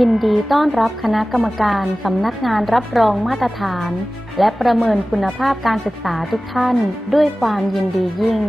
ยินดีต้อนรับคณะกรรมการสำนักงานรับรองมาตรฐาน และประเมินคุณภาพการศึกษาทุกท่านด้วยความยินดียิ่ง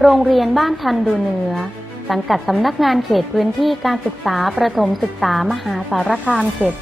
โรงเรียนบ้านทันดูเหนือ สังกัดสำนักงานเขตพื้นที่การศึกษาประถมศึกษามหาสารคามเขต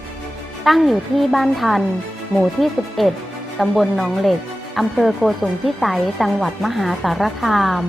3 ตั้งอยู่ที่บ้านทัน หมู่ที่ 11 ตำบลหนองเหล็ก อำเภอโกสุมพิสัย จังหวัดมหาสารคาม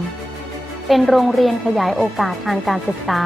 เป็นโรงเรียนขยายโอกาสทางการศึกษา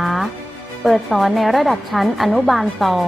เปิดสอนในระดับชั้นอนุบาล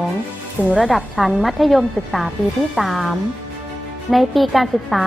2 ถึงระดับชั้นมัธยมศึกษาปีที่ 3 ในปีการศึกษา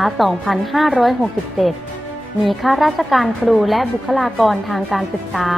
2567 มีข้าราชการครูและบุคลากรทางการศึกษา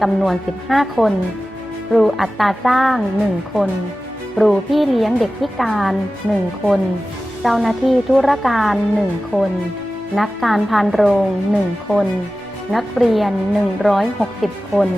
จำนวน 15 คน ครูอัตราจ้าง 1 คน ครูพี่เลี้ยงเด็กพิการ 1 คน เจ้าหน้าที่ธุรการ 1 คน นักการพานโรง 1 คน นักเรียน 160 คน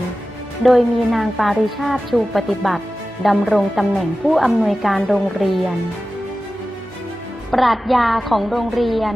โดยมีนางปาริชาติชูปฏิบัติดำรงตำแหน่งผู้อำนวยการโรงเรียน ปรัชญาของโรงเรียน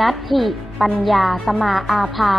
นัตถิปัญญาสมาอาภา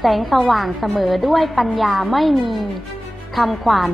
แสงสว่างเสมอด้วยปัญญาไม่มีคำขวัญ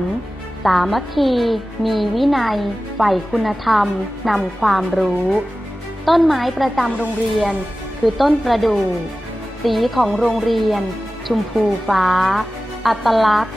สามัคคี มีวินัยใฝ่คุณธรรมนำความรู้ ต้นไม้ประจำโรงเรียน คือต้นประดู่สีของโรงเรียนชมพูฟ้า อัตลักษณ์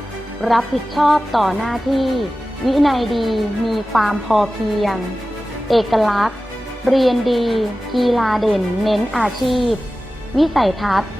รับผิดชอบต่อหน้าที่ วินัยดีมีความพอเพียง เอกลักษณ์ เรียนดี กีฬาเด่น เน้นอาชีพ วิสัยทัศน์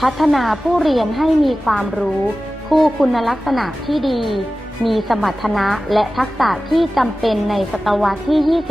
พัฒนาผู้เรียนให้มีความรู้ คู่คุณลักษณะที่ดี มีสมรรถนะและทักษะที่จำเป็นในศตวรรษที่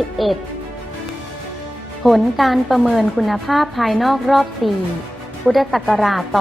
21 ผลการประเมินคุณภาพภายนอกรอบ 4 พุทธศักราช 2559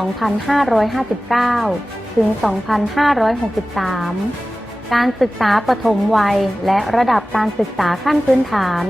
ถึง 2563 การศึกษาปฐมวัย และระดับการศึกษาขั้นพื้นฐาน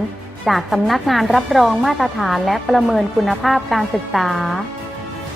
จากสำนักงานรับรองมาตรฐานและประเมินคุณภาพการศึกษา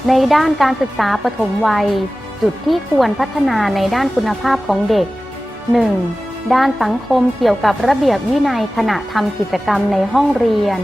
ในด้านการศึกษาปฐมวัย จุดที่ควรพัฒนาในด้านคุณภาพของเด็ก 1. ด้านสังคมเกี่ยวกับระเบียบวินัยขณะทำกิจกรรมในห้องเรียน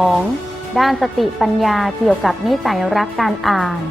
2. ด้านสติปัญญาเกี่ยวกับนิสัยรักการอ่าน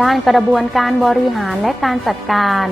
ด้านกระบวนการบริหารและการจัดการ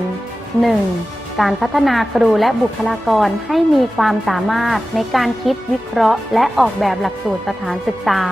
1. การพัฒนาครูและบุคลากรให้มีความสามารถในการคิดวิเคราะห์ และออกแบบหลักสูตรสถานศึกษา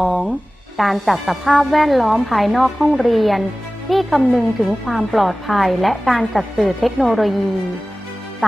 2. การจัดสภาพแวดล้อมภายนอกห้องเรียน ที่คำนึงถึงความปลอดภัยและการจัดสื่อเทคโนโลยี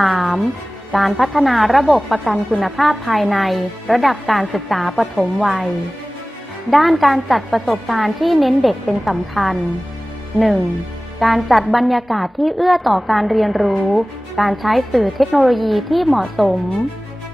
3. การพัฒนาระบบประกันคุณภาพภายใน ระดับการศึกษาปฐมวัย ด้านการจัดประสบการณ์ที่เน้นเด็กเป็นสำคัญ 1. การจัดบรรยากาศที่เอื้อต่อการเรียนรู้ การใช้สื่อเทคโนโลยีที่เหมาะสม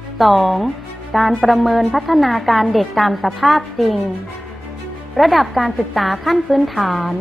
2. การประเมินพัฒนาการเด็กตามสภาพจริง ระดับการศึกษาขั้นพื้นฐาน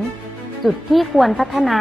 จุดที่ควรพัฒนา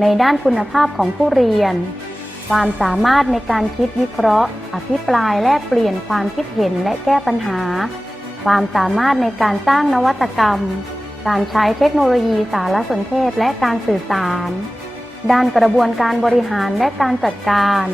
ในด้านคุณภาพของผู้เรียน ความสามารถในการคิดวิเคราะห์ อภิปรายแลกเปลี่ยนความคิดเห็นและแก้ปัญหา ความสามารถในการสร้างนวัตกรรม การใช้เทคโนโลยีสารสนเทศและการสื่อสาร ด้านกระบวนการบริหารและการจัดการ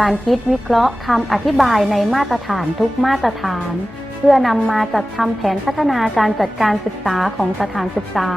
การคิดวิเคราะห์คำอธิบายในมาตรฐานทุกมาตรฐาน เพื่อนำมาจัดทำแผนพัฒนาการจัดการศึกษาของสถานศึกษา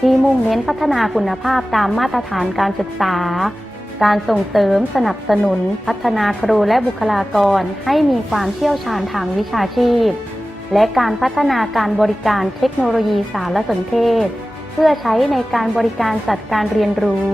ที่มุ่งเน้นพัฒนาคุณภาพตามมาตรฐานการศึกษาการส่งเสริมสนับสนุน พัฒนาครูและบุคลากรให้มีความเชี่ยวชาญทางวิชาชีพ และการพัฒนาการบริการเทคโนโลยีสารสนเทศ เพื่อใช้ในการบริการจัดการเรียนรู้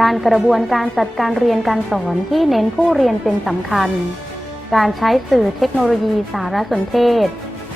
ด้านกระบวนการจัดการเรียนการสอนที่เน้นผู้เรียนเป็นสำคัญ การใช้สื่อเทคโนโลยีสารสนเทศ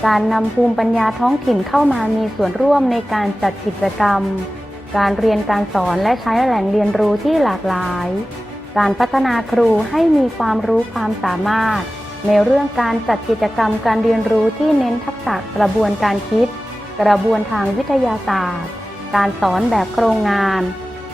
การนำภูมิปัญญาท้องถิ่นเข้ามามีส่วนร่วมในการจัดกิจกรรม การเรียนการสอนและใช้แหล่งเรียนรู้ที่หลากหลาย การพัฒนาครูให้มีความรู้ความสามารถ ในเรื่องการจัดกิจกรรมการเรียนรู้ที่เน้นทักษะกระบวนการคิด กระบวนทางวิทยาศาสตร์ การสอนแบบโครงงาน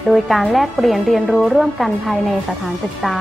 โดยการแลกเปลี่ยนเรียนรู้ร่วมกันภายในสถานศึกษา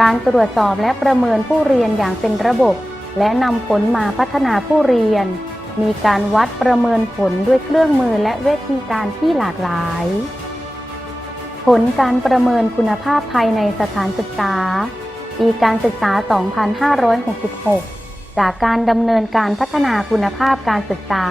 การตรวจสอบและประเมินผู้เรียนอย่างเป็นระบบ และนำผลมาพัฒนาผู้เรียน มีการวัดประเมินผลด้วยเครื่องมือและเวทีการที่หลากหลาย ผลการประเมินคุณภาพภายในสถานศึกษา ปีการศึกษา 2566 จากการดำเนินการพัฒนาคุณภาพการศึกษา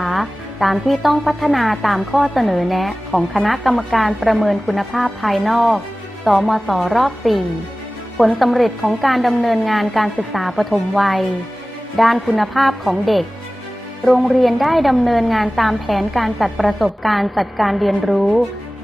ตามที่ต้องพัฒนาตามข้อเสนอแนะของคณะกรรมการประเมินคุณภาพภายนอก สมสรอบ 4 ผลสำเร็จของการดำเนินงานการศึกษาปฐมวัย ด้านคุณภาพของเด็ก โรงเรียนได้ดำเนินงานตามแผนการจัดประสบการณ์จัดการเรียนรู้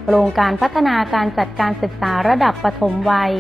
โครงการพัฒนาการจัดการศึกษาระดับปฐมวัย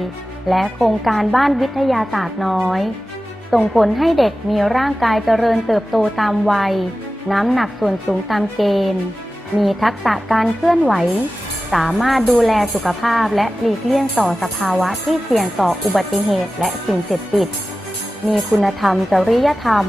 และโครงการบ้านวิทยาศาสตร์น้อย ส่งผลให้เด็กมีร่างกายเจริญเติบโตตามวัย น้ำหนักส่วนสูงตามเกณฑ์ มีทักษะการเคลื่อนไหว สามารถดูแลสุขภาพและหลีกเลี่ยงต่อสภาวะที่เสี่ยงต่ออุบัติเหตุและสิ่งเสพติด มีคุณธรรมจริยธรรม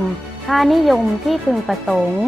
ค่านิยมที่พึงประสงค์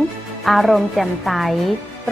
อารมณ์แจ่มใส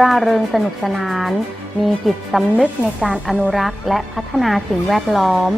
ร่าเริงสนุกสนาน มีจิตสำนึกในการอนุรักษ์และพัฒนาสิ่งแวดล้อม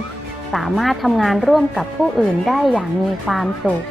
สามารถทำงานร่วมกับผู้อื่นได้อย่างมีความสุข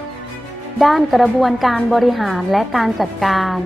ด้านกระบวนการบริหารและการจัดการ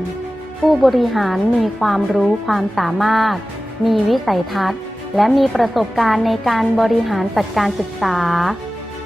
ผู้บริหารมีความรู้ความสามารถ มีวิสัยทัศน์ และมีประสบการณ์ในการบริหารจัดการศึกษา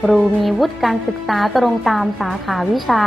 ครูมีวุฒิการศึกษาตรงตามสาขาวิชา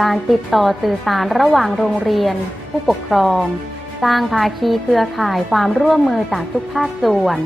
การติดต่อสื่อสารระหว่างโรงเรียน ผู้ปกครอง สร้างภาคีเครือข่ายความร่วมมือจากทุกภาคส่วน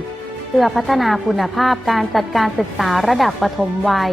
พื่อพัฒนาคุณภาพการจัดการศึกษาระดับปฐมวัย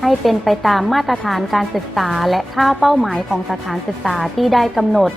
ให้เป็นไปตามมาตรฐานการศึกษาและค่าเป้าหมายของสถานศึกษาที่ได้กำหนด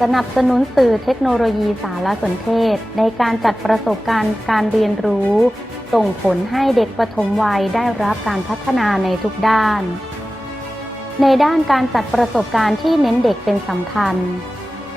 สนับสนุนสื่อเทคโนโลยีสารสนเทศ ในการจัดประสบการณ์การเรียนรู้ ส่งผลให้เด็กปฐมวัยได้รับการพัฒนาในทุกด้าน ในด้านการจัดประสบการณ์ที่เน้นเด็กเป็นสำคัญ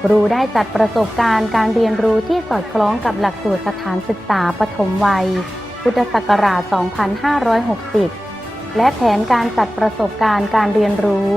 ครูได้จัดประสบการณ์การเรียนรู้ที่สอดคล้องกับหลักสูตรสถานศึกษาปฐมวัย พุทธศักราช 2560 และแผนการจัดประสบการณ์การเรียนรู้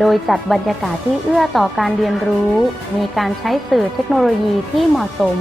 โดยจัดบรรยากาศที่เอื้อต่อการเรียนรู้ มีการใช้สื่อเทคโนโลยีที่เหมาะสม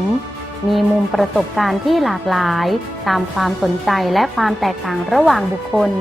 มีมุมประสบการณ์ที่หลากหลาย ตามความสนใจและความแตกต่างระหว่างบุคคล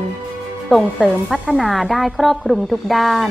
ส่งเสริมพัฒนาได้ครอบคลุมทุกด้าน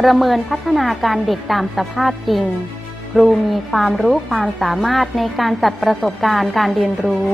ประเมินพัฒนาการเด็กตามสภาพจริง ครูมีความรู้ความสามารถในการจัดประสบการณ์การเรียนรู้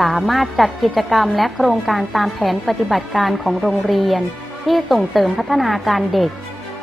สามารถจัดกิจกรรมและโครงการตามแผนปฏิบัติการของโรงเรียน ที่ส่งเสริมพัฒนาการเด็ก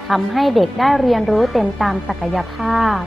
ทำให้เด็กได้เรียนรู้เต็มตามศักยภาพ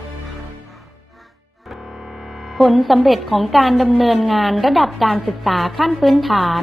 ผลสำเร็จของการดำเนินงานระดับการศึกษาขั้นพื้นฐาน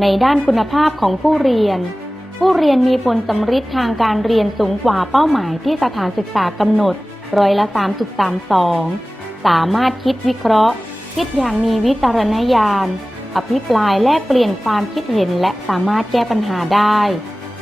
ในด้านคุณภาพของผู้เรียน ผู้เรียนมีผลสำฤทธิ์ทางการเรียนสูงกว่าเป้าหมายที่สถานศึกษากำหนดร้อยละ 3.32 สามารถคิดวิเคราะห์ คิดอย่างมีวิจารณญาณ อภิปรายแลกเปลี่ยนความคิดเห็นและสามารถแก้ปัญหาได้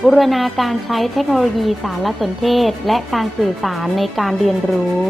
บูรณาการใช้เทคโนโลยีสารสนเทศ และการสื่อสารในการเรียนรู้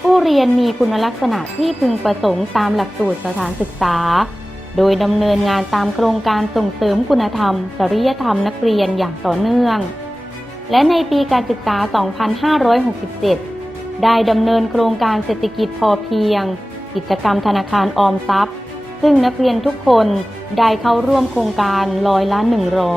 ผู้เรียนมีคุณลักษณะที่พึงประสงค์ตามหลักสูตรสถานศึกษา โดยดำเนินงานตามโครงการส่งเสริมคุณธรรม จริยธรรมนักเรียนอย่างต่อเนื่อง และในปีการศึกษา 2567 ได้ดำเนินโครงการเศรษฐกิจพอเพียง กิจกรรมธนาคารออมทรัพย์ ซึ่งนักเรียนทุกคนได้เข้าร่วมโครงการร้อยละ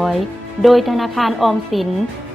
100 โดยธนาคารออมสิน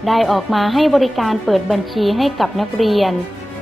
ได้ออกมาให้บริการเปิดบัญชีให้กับนักเรียน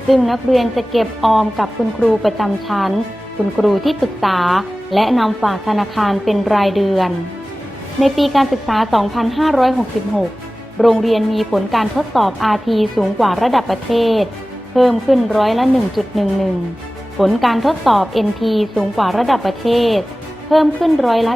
ซึ่งนักเรียนจะเก็บออมกับคุณครูประจำชั้น คุณครูที่ปรึกษา และนำฝากธนาคารเป็นรายเดือน ในปีการศึกษา 2566 โรงเรียนมีผลการทดสอบ RT สูงกว่าระดับประเทศ เพิ่มขึ้นร้อยละ 1.11 ผลการทดสอบ NT สูงกว่าระดับประเทศ เพิ่มขึ้นร้อยละ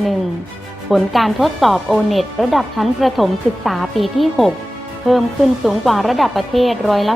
7.61 ผลการทดสอบ O-NET ระดับชั้นประถมศึกษาปีที่ 6 เพิ่มขึ้นสูงกว่าระดับประเทศร้อยละ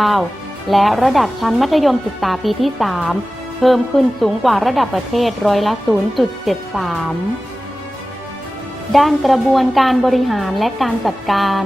2.39 และระดับชั้นมัธยมศึกษาปีที่ 3 เพิ่มขึ้นสูงกว่าระดับประเทศร้อยละ 0.73 ด้านกระบวนการบริหารและการจัดการ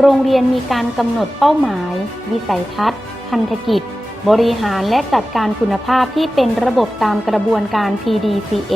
โรงเรียนมีการกำหนดเป้าหมาย วิสัยทัศน์ พันธกิจ บริหารและจัดการคุณภาพที่เป็นระบบตามกระบวนการ PDCA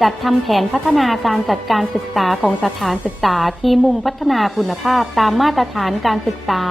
จัดทำแผนพัฒนาการจัดการศึกษาของสถานศึกษาที่มุ่งพัฒนาคุณภาพตามมาตรฐานการศึกษา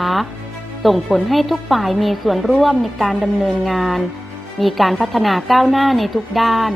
ส่งผลให้ทุกฝ่ายมีส่วนร่วมในการดำเนินงาน มีการพัฒนาก้าวหน้าในทุกด้าน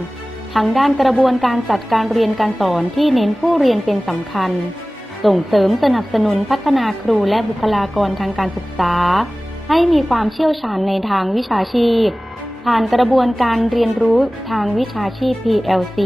ทั้งด้านกระบวนการจัดการเรียนการสอนที่เน้นผู้เรียนเป็นสำคัญ ส่งเสริมสนับสนุนพัฒนาครูและบุคลากรทางการศึกษา ให้มีความเชี่ยวชาญในทางวิชาชีพ ผ่านกระบวนการเรียนรู้ทางวิชาชีพ PLC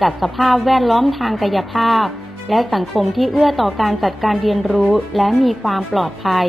จัดสภาพแวดล้อมทางกายภาพ และสังคมที่เอื้อต่อการจัดการเรียนรู้และมีความปลอดภัย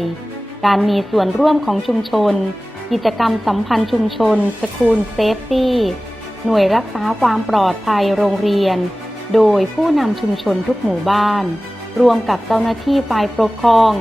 การมีส่วนร่วมของชุมชน กิจกรรมสัมพันธ์ชุมชน สคูลเซฟตี้ หน่วยรักษาความปลอดภัยโรงเรียน โดยผู้นำชุมชนทุกหมู่บ้าน รวมกับเจ้าหน้าที่ฝ่ายปกครอง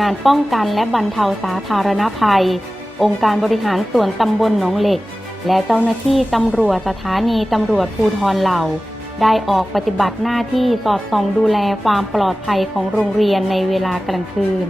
งานป้องกันและบรรเทาสาธารณภัย องค์การบริหารส่วนตำบลหนองเหล็ก และเจ้าหน้าที่ตำรวจสถานีตำรวจภูทรเหล่า ได้ออกปฏิบัติหน้าที่สอดส่องดูแลความปลอดภัยของโรงเรียนในเวลากลางคืน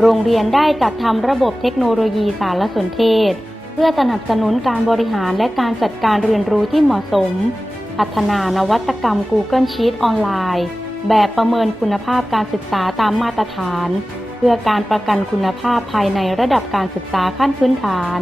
โรงเรียนได้จัดทำระบบเทคโนโลยีสารสนเทศ เพื่อสนับสนุนการบริหารและการจัดการเรียนรู้ที่เหมาะสม พัฒนานวัตกรรม Google Sheet ออนไลน์ แบบประเมินคุณภาพการศึกษาตามมาตรฐาน เพื่อการประกันคุณภาพภายในระดับการศึกษาขั้นพื้นฐาน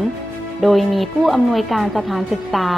โดยมีผู้อำนวยการสถานศึกษา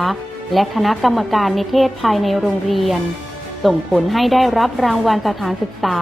และคณะกรรมการนิเทศภายในโรงเรียน ส่งผลให้ได้รับรางวัลสถานศึกษา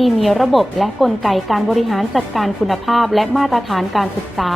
ที่มีระบบและกลไกการบริหารจัดการคุณภาพ และมาตรฐานการศึกษา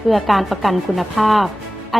เพื่อการประกันคุณภาพ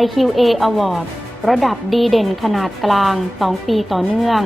IQA Award ระดับดีเด่นขนาดกลาง 2 ปีต่อเนื่อง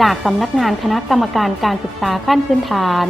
จากสำนักงานคณะกรรมการการศึกษาขั้นพื้นฐาน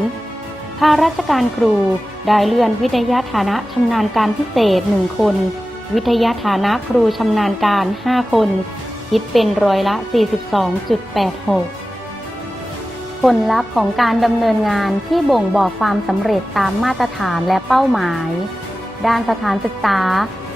ข้าราชการครูได้เลื่อนวิทยาฐานะชำนาญการพิเศษ 1 คน วิทยาฐานะครูชำนาญการ 5 คน คิดเป็นร้อยละ 42.86 ผลลัพธ์ของการดำเนินงานที่บ่งบอกความสำเร็จตามมาตรฐานและเป้าหมาย ด้านสถานศึกษา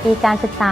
ปีการศึกษา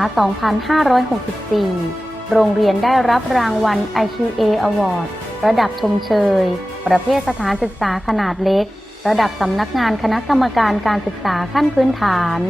2564 โรงเรียนได้รับรางวัล IQA Award ระดับชมเชย ประเภทสถานศึกษาขนาดเล็ก ระดับสำนักงานคณะกรรมการการศึกษาขั้นพื้นฐาน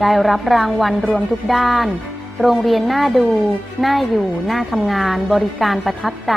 ได้รับรางวัลรวมทุกด้าน โรงเรียนน่าดู น่าอยู่ น่าทำงาน บริการประทับใจ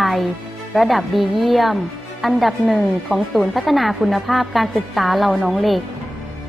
ระดับดีเยี่ยม อันดับหนึ่งของศูนย์พัฒนาคุณภาพการศึกษาเหล่าน้องเหล็ก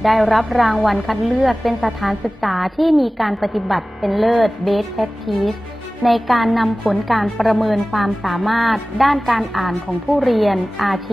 ได้รับรางวัลคัดเลือกเป็นสถานศึกษาที่มีการปฏิบัติเป็นเลิศ Best Practice ในการนำผลการประเมินความสามารถด้านการอ่านของผู้เรียน RT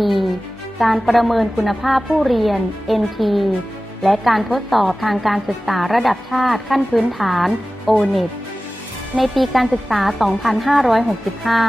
การประเมินคุณภาพผู้เรียน NT และการทดสอบทางการศึกษาระดับชาติขั้นพื้นฐาน ONET ในปีการศึกษา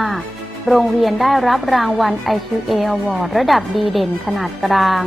2565 โรงเรียนได้รับรางวัล IQA Award ระดับดีเด่นขนาดกลาง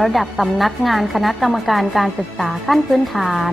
ระดับสำนักงานคณะกรรมการการศึกษาขั้นพื้นฐาน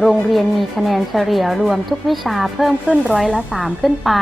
โรงเรียนมีคะแนนเฉลี่ยรวมทุกวิชาเพิ่มขึ้นร้อยละ 3 ขึ้นไป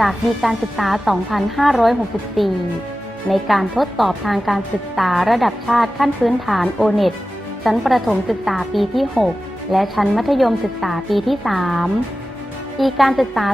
จากปีการศึกษา 2564 ในการทดสอบทางการศึกษาระดับชาติขั้นพื้นฐาน ONET ชั้นประถมศึกษาปีที่ 6 และชั้นมัธยมศึกษาปีที่ 3 ปีการศึกษา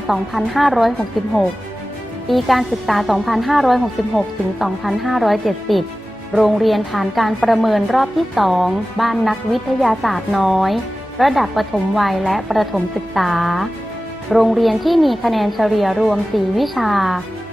2566 ปีการศึกษา 2566 ถึง 2570 โรงเรียนผ่านการประเมินรอบที่ 2 บ้านนักวิทยาศาสตร์น้อย ระดับประถมวัยและประถมศึกษา โรงเรียนที่มีคะแนนเฉลี่ยรวม 4 วิชา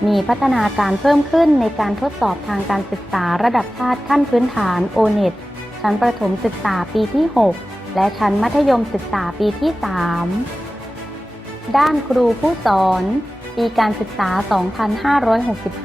มีพัฒนาการเพิ่มขึ้นในการทดสอบทางการศึกษาระดับชาติขั้นพื้นฐาน O-NET ชั้นประถมศึกษาปีที่ 6 และชั้นมัธยมศึกษาปีที่ 3 ด้านครูผู้สอน ปีการศึกษา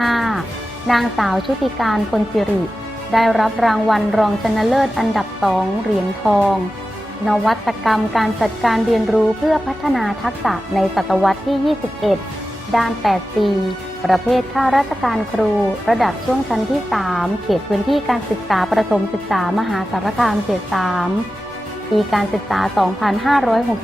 2565 นางสาวชุติการพลสิริ ได้รับรางวัลรองชนะเลิศอันดับสองเหรียญทอง นวัตกรรมการจัดการเรียนรู้เพื่อพัฒนาทักษะในศตวรรษที่ 21 ด้าน8ปีประเภทข้าราชการครู ระดับช่วงชั้นที่ 3 เขตพื้นที่การศึกษาประถมศึกษามหาสารคามเขต 3 ปีการศึกษา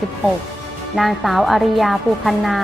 2566 นางสาวอาริยาภูพันนา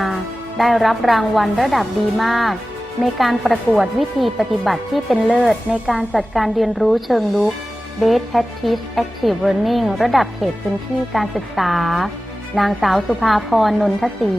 ได้รับรางวัลระดับดีมาก ในการประกวดวิธีปฏิบัติที่เป็นเลิศ ในการจัดการเรียนรู้เชิงลุก Best Practice Active Learning ระดับเขตพื้นที่การศึกษา นางสาวสุภาพรนนทศรี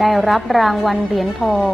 ได้รับรางวัลเหรียญทอง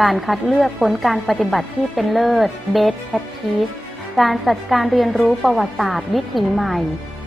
การคัดเลือกผลการปฏิบัติที่เป็นเลิศ Best Practice การจัดการเรียนรู้ประวัติศาสตร์ วิถีใหม่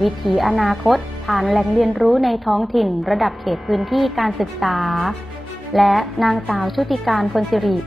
วิถีอนาคต ผ่านแหล่งเรียนรู้ในท้องถิ่น ระดับเขตพื้นที่การศึกษา และนางสาวชุติการพลสิริ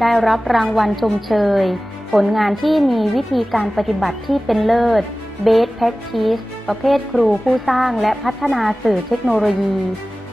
ได้รับรางวัลชมเชย ผลงานที่มีวิธีการปฏิบัติที่เป็นเลิศ Best Practice ประเภทครูผู้สร้างและพัฒนาสื่อเทคโนโลยี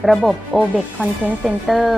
ระบบ OBEC Content Center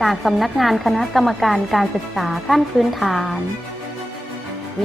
จากสำนักงานคณะกรรมการการศึกษาขั้นพื้นฐาน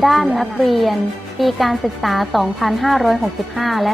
ด้านนักเรียน ปีการศึกษา 2565 และ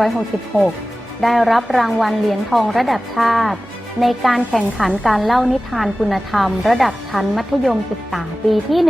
2566 ได้รับรางวัลเหรียญทองระดับชาติ ในการแข่งขันการเล่านิทานคุณธรรม ระดับชั้นมัธยมศึกษาปีที่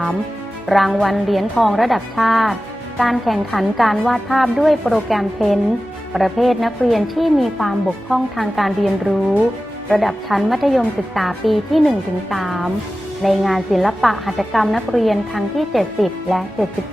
1-3 รางวัลเหรียญทองระดับชาติ การแข่งขันการวาดภาพด้วยโปรแกรมเพนท์ประเภทนักเรียนที่มีความบกพร่องทางการเรียนรู้ ระดับชั้นมัธยมศึกษาปีที่ 1-3 ในงานศิลปะหัตถกรรมนักเรียนครั้งที่ 70 และ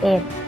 71